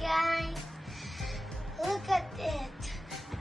guys. Look at it.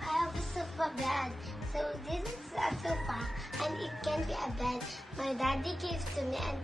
I have a sofa bed. So this is a sofa and it can be a bed. My daddy gave to me and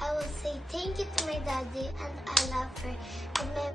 I will say thank you to my daddy and I love her. And my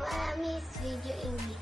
mommy is videoing me.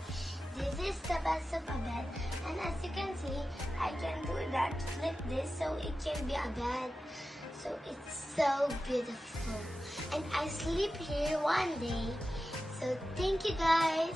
This is the best of a bed and as you can see I can do that flip this so it can be a bed. So it's so beautiful. And I sleep here one day. So thank you guys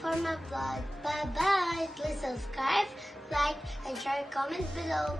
for my vlog. Bye bye. Please subscribe, like, and share comment below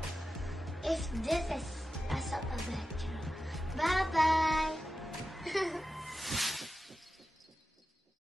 if this is